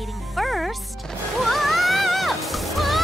investigating first. Whoa! Whoa!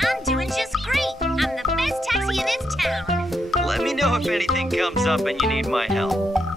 I'm doing just great. I'm the best taxi in this town. Let me know if anything comes up and you need my help.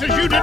Places you didn't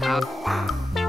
stop?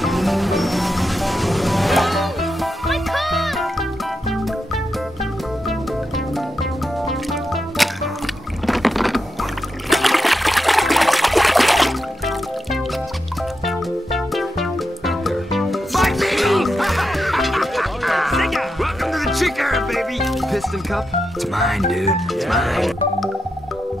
Piston cup? It's mine, dude. It's mine.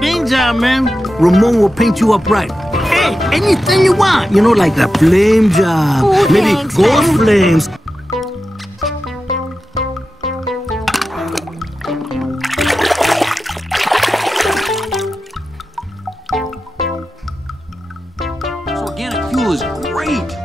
Paint job, man. Ramone will paint you up right. Hey, anything you want. You know, like a flame job. Oh, Maybe thanks, ghost man. flames.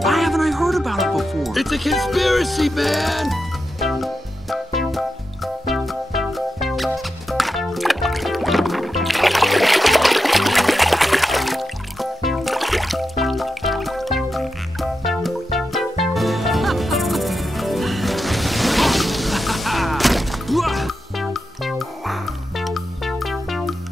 Why haven't I heard about it before? It's a conspiracy, man.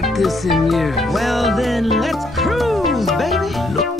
like this in years. Well, then let's cruise, baby. Look